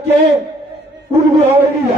टक्के पूर्वी ऑलरेडी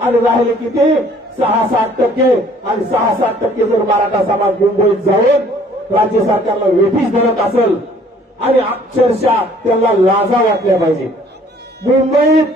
आणि राहिले किती? सहा सात टक्के. आणि सहा सात टक्के जर मराठा समाज मुंबईत जाऊन राज्य सरकारला वेठीच धरत असेल आणि अक्षरशः त्यांना लाजा वाटल्या पाहिजे. मुंबईत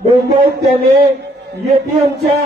मुंबईत त्याने एटीएमच्या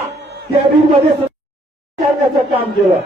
कॅबिनमध्ये सुद्धा करण्याचं काम केलं.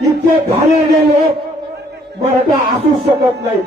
इतके घाले लोक मराठा असूच शकत नाहीत.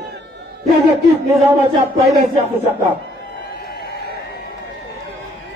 ते नक्कीच निजामाच्या पैदाशी असू शकतात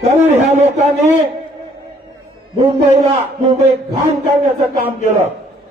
कारण ह्या लोकांनी मुंबईला मुंबई घाण करण्याचं काम केलं.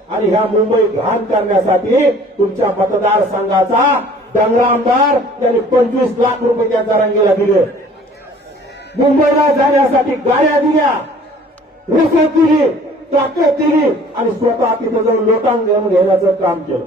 आणि ह्या मुंबई घाण करण्यासाठी तुमच्या मतदारसंघाचा डंगरा आमदार त्यांनी पंचवीस लाख रुपये त्या जरांगीला दिले. मुंबईला जाण्यासाठी गाड्या दिल्या रिसत दिली ताकद दिली आणि स्वतः तिथं जाऊन लोटांग घेऊन घेण्याचं काम केलं.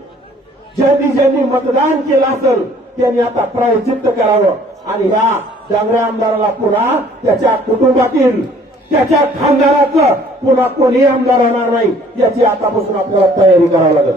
ज्यांनी ज्यांनी मतदान केलं असेल त्यांनी आता प्रायचित्त करावं. आणि ह्या डांगऱ्या आमदाराला पुन्हा त्याच्या कुटुंबातील त्याच्या खानदाराचं पुन्हा कोणीही आमदार होणार नाही याची आतापासून आपल्याला तयारी करावी लागेल.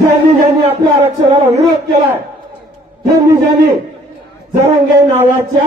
ज्यांनी ज्यांनी आपल्या आरक्षणाला विरोध केलाय ज्यांनी ज्यांनी जरंगे नावाच्या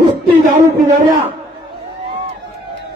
उष्टी दारू पिणाऱ्या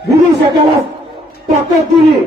विदेशकाला ताकद दिली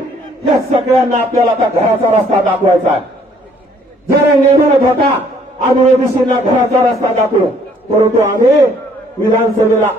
या सगळ्यांना आपल्याला आता घराचा रस्ता दाखवायचा आहे. जरंगे म्हणत होता आम्ही ओबीसीला घराचा रस्ता दाखवू. परंतु आम्ही विधानसभेला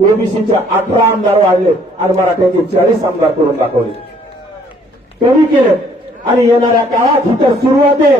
ओबीसीचे अठरा आमदार वाढले आणि मराठ्याचे चाळीस आमदार करून दाखवले. कमी केले. आणि येणाऱ्या काळात ही तर सुरुवात आहे.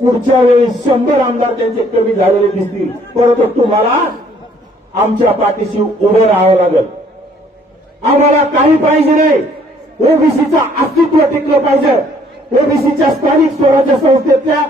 पुढच्या वेळी शंभर आमदार त्यांचे कमी झालेले दिसतील. परंतु तुम्हाला आमच्या पाठीशी उभं राहावं लागेल. आम्हाला काही पाहिजे नाही. ओबीसीचं अस्तित्व टिकलं पाहिजे. ओबीसीच्या स्थानिक स्वराज्य संस्थेतल्या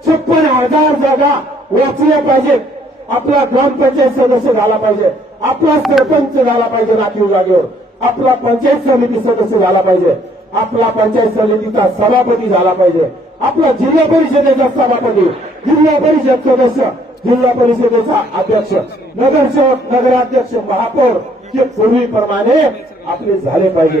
छप्पन हजार जागा वाचल्या पाहिजेत. आपला ग्रामपंचायत सदस्य झाला पाहिजे. आपला सरपंच झाला पाहिजे राखीव जागेवर. आपला पंचायत समिती सदस्य झाला पाहिजे. आपला पंचायत समितीचा सभापती झाला पाहिजे. आपला जिल्हा परिषदेचा सभापती जिल्हा परिषद सदस्य जिल्हा परिषदेचा अध्यक्ष नगरसेवक नगराध्यक्ष महापौर हे पूर्वीप्रमाणे आपले झाले पाहिजे.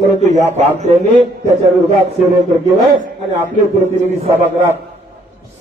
परंतु या पार्ट्यांनी त्याच्या विरोधात षडयंत्र केलंय आणि आपले प्रतिनिधी सभागृहात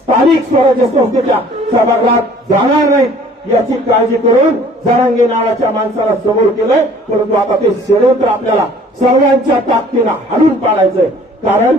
स्थानिक स्वराज्य संस्थेच्या सभागृहात जाणार नाही याची काळजी करून जरांगे नावाच्या माणसाला समोर केलंय. परंतु आता ते षडयंत्र आपल्याला सर्वांच्या ताकदीनं हाडून पाडायचंय. कारण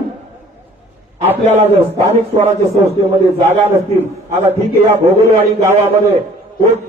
आपल्याला जर स्थानिक स्वराज्य संस्थेमध्ये जागा नसतील आता ठीक आहे या भोगलवाडी गावामध्ये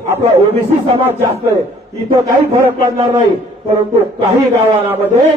आपला ओबीसी समाज जास्त आहे. इथं काही फरक पडणार नाही परंतु काही गावांमध्ये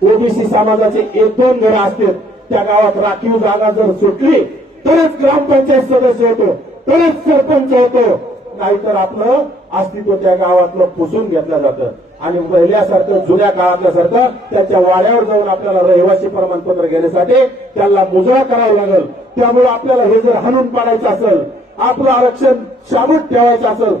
ओबीसी समाजाचे एक दोन घरं असतील. त्या गावात राखीव जागा जर सुटली तरच ग्रामपंचायत सदस्य होतो तरच सरपंच होतो. नाहीतर आपलं अस्तित्व त्या गावातलं पुसून घेतलं जातं. आणि पहिल्यासारखं जुन्या काळातल्यासारखं त्याच्या वाड्यावर जाऊन आपल्याला रहिवासी प्रमाणपत्र घेण्यासाठी त्याला मुजरा करावा लागेल. त्यामुळे आपल्याला हे जर हाणून पाडायचं असेल आपलं आरक्षण शाबूत ठेवायचं असेल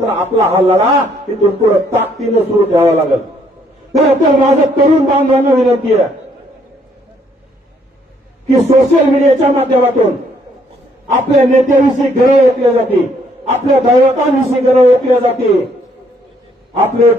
तर आपला हा लढा इथून पुढे ताकदीनं सुरू ठेवावा लागेल. तर माझं तरुण बांधवांना विनंती आहे की सोशल मीडियाच्या माध्यमातून आपल्या नेत्याविषयी घरं ऐकल्या जाते आपल्या दैवतांविषयी घरं ऐकल्या जाते. आपले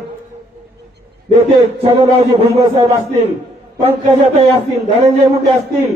नेते छगनरावजी भुजबळ साहेब असतील पंकजाताई असतील धनंजय मुंडे असतील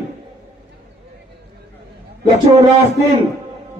लक्ष्मणराव असतील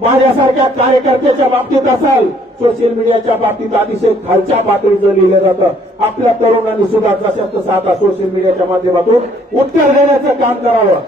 माझ्यासारख्या कार्यकर्त्याच्या बाबतीत असाल सोशल मीडियाच्या बाबतीत अतिशय खालच्या पातळीचं लिहिलं जातं. आपल्या तरुणांनी सुद्धा जशा तसं आता सोशल मीडियाच्या माध्यमातून उत्तर देण्याचं काम करावं.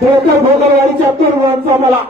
खरंतर भोगलवाडीच्या तरुणांचा मला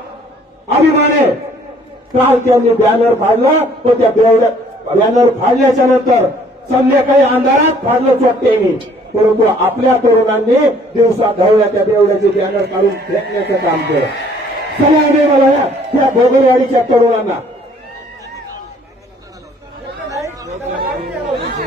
अभिमान आहे. काल त्यांनी बॅनर फाडलं तर त्या बॅनर फाडल्याच्या नंतर संध्याकाळी अंधारात फाडलंच वाटते मी. परंतु आपल्या तरुणांनी दिवसा धावल्या त्या बेवड्याचे बॅनर काढून फेकण्याचं काम केलं. सलामी मला या त्या भोगलवाडीच्या तरुणांना.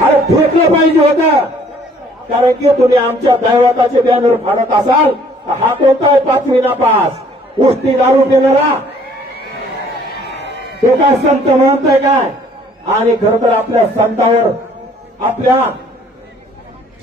अरे फेकलं पाहिजे होतं. कारण की तुम्ही आमच्या दैवताचे बॅनर फाडत असाल तर हा कोणता आहे पाचवी नापास उष्टी दारू देणारा तो काय संत म्हणतोय काय? आणि खर तर आपल्या संतावर आपल्या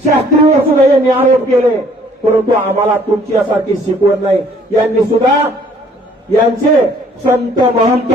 शास्त्रीवर सुद्धा यांनी आरोप केले. परंतु आम्हाला तुमच्यासारखी शिकवण नाही. यांनी सुद्धा यांचे संत महंत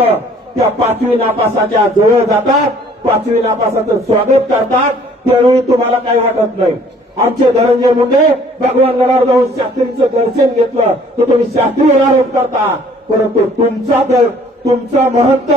त्या पाचवी नापासाच्या जवळ जातात पाचवी नापासाचं स्वागत करतात त्यावेळी तुम्हाला काही वाटत नाही. आमचे धनंजय मुंडे भगवान गडावर जाऊन शास्त्रीचं दर्शन घेतलं तर तुम्ही शास्त्रीवर आरोप करता. परंतु तुमचा दर तुमचा महंत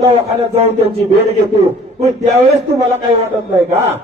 दवाखान्यात जाऊन त्यांची भेट घेतो. पण त्यावेळेस तुम्हाला काही वाटत नाही का?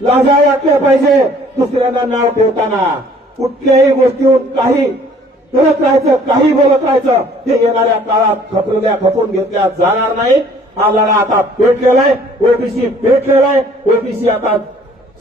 लाजा वाटल्या पाहिजे दुसऱ्यांना नाव ठेवताना. कुठल्याही गोष्टीहून काही करत राहायचं काही बोलत राहायचं ते येणाऱ्या काळात खपलेल्या खपून घेतल्या जाणार नाही हा लढा आता पेटलेला आहे. ओबीसी पेटलेला आहे. ओबीसी आता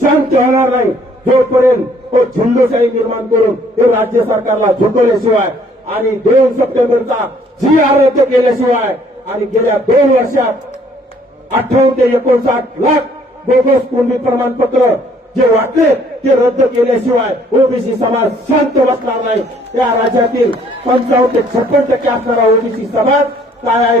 शांत होणार नाही. जोपर्यंत तो झुंडशाही निर्माण करून हे राज्य सरकारला झुकवल्याशिवाय आणि दोन सप्टेंबरचा जी आर रद्द केल्याशिवाय आणि गेल्या दोन वर्षात अठ्ठावन्न ते एकोणसाठ लाख बोगस कुंडी प्रमाणपत्र जे वाटले ते रद्द केल्याशिवाय ओबीसी समाज शांत बसणार नाही. त्या राज्यातील पंचावन्न ते छप्पन टक्के असणारा ओबीसी समाज काय आहे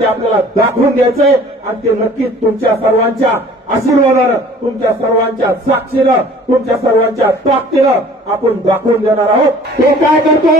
ते आपल्याला दाखवून द्यायचंय. आणि ते नक्कीच तुमच्या सर्वांच्या आशीर्वादानं तुमच्या सर्वांच्या साक्षीनं तुमच्या सर्वांच्या ताकदीनं आपण दाखवून देणार आहोत. ते काय करतो?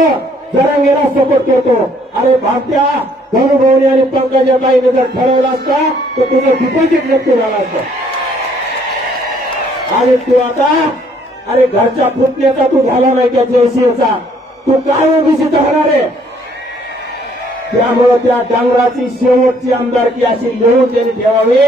जरंगेला सपोर्ट करतो. अरे भारत्या धनुभाऊनी आणि पंकजा जर ठरवलं असतं तर तुझं डिपॉझिट नक्की झालं असतं. आणि तू आता? अरे घरच्या पुतण्याचा तू झाला नाही त्या जयसिंहचा तू काय ओबीसीचा होणार आहे? त्यामुळे त्या डांगराची शेवटची आमदारकी अशी लिहून त्यांनी ठेवावी.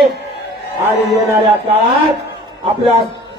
आणि येणाऱ्या काळात आपल्या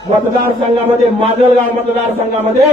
मतदारसंघामध्ये माजलगाव मतदारसंघामध्ये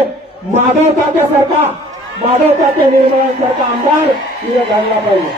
माधव तात्यासारखा माधव तात्या निर्मळांसारखा आमदार तिने घालला पाहिजे.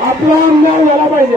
आपला आमदार झाला पाहिजे.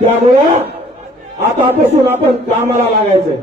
त्यामुळं आतापासून आपण कामाला लागायचंय.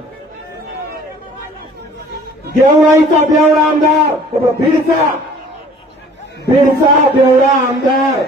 देवराईचा देवडा आमदार बीडचा. बीडचा देवडा आमदार.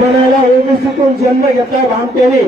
म्हणायला ओबीसीतून जन्म घेतला भामटेने.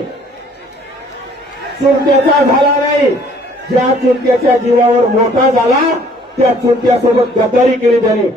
चुरट्याचा झाला नाही. ज्या चुरट्याच्या जीवावर मोठा झाला त्या चुरट्यासोबत गद्दारी केली त्याने.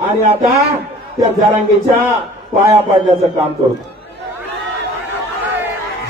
आणि आता त्या जारांगीच्या पाया पाडण्याचं काम करतो.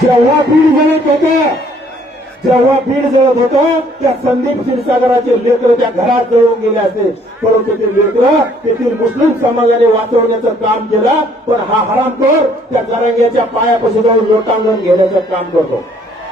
जेव्हा बीड जळत होतं जेव्हा बीड जळत होतं त्या संदीप क्षीरसागराचे लेकर त्या घरात जळून गेले असते परंतु ते लेकर तेथील मुस्लिम समाजाने वाचवण्याचं काम केलं पण हा हरामखोर त्या जरांग्याच्या पायापाशी जाऊन लोटांगण घेण्याचं काम करतो.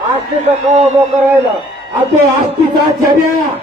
आजचं कवा उभं करायला. आणि तो आस्तीचा जब्या.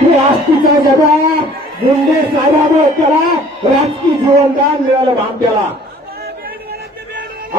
तू आस्तीचा जब्या. मुंडे साहेबामुळे त्याला राजकीय जीवनदान मिळालं भामट्याला.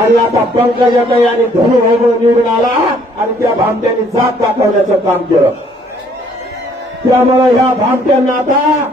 आणि आता पंकजाताई आणि धनुभाऊ निवडून आला आणि त्या भामट्यांनी जात दाखवण्याचं काम केलं. त्यामुळे ह्या भामट्यांना आता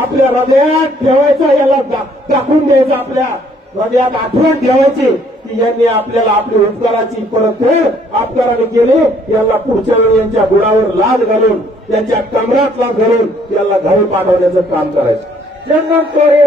आपल्या हृदयात ठेवायचं याला दाखवून द्यायचं आपल्या हृदयात आठवण ठेवायची की यांनी आपल्याला आपली उपकाराची परतफेड आपकाराने केली. यांना पुढच्या वेळी यांच्या गुडावर लाद घालून त्यांच्या कमरात लाल घालून यांना घरी पाठवण्याचं काम करायचं. चंदन चोरे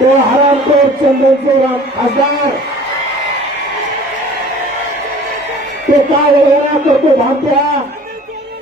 तो हरामखोर चंदनचोर खासदार. तो काय वगैरे करतो भामट्या?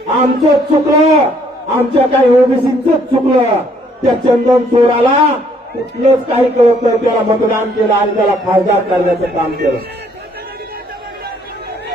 आमचं चुकलं. आमच्या काही ओबीसीच चुकलं. त्या चंदन चोराला कुठलंच काही कळत नाही. त्याला मतदान केलं आणि त्याला खासदार करण्याचं काम केलं.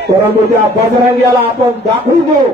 परंतु त्या बजरंग्याला आपण दाखवून देऊ.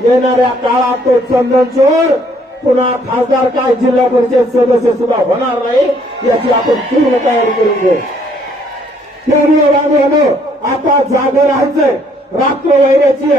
येणाऱ्या काळात तो चंदन चोर पुन्हा खासदार काय जिल्हा परिषद सदस्य सुद्धा होणार नाही याची आपण पूर्ण तयारी करून घेऊ. बांधवानो आता जाग राहायचंय. रात्र वैराची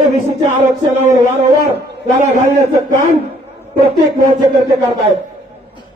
ओबीसीच्या आरक्षणावर वारंवार त्याला घालण्याचं काम प्रत्येक राज्यकर्ते करतायत.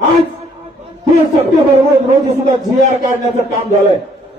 आज तीन सप्टेंबर रोज रोजी सुद्धा जीआर काढण्याचं काम झालंय.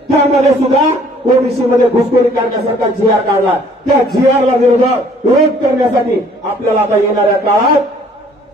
त्यामध्ये सुद्धा ओबीसी मध्ये घुसखोरी काढण्यासारखा जीआर काढला. त्या जी ला विरोधात विरोध करण्यासाठी आपल्याला आता येणाऱ्या काळात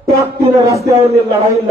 ताकदीनं रस्त्यावरील लढाई